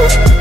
you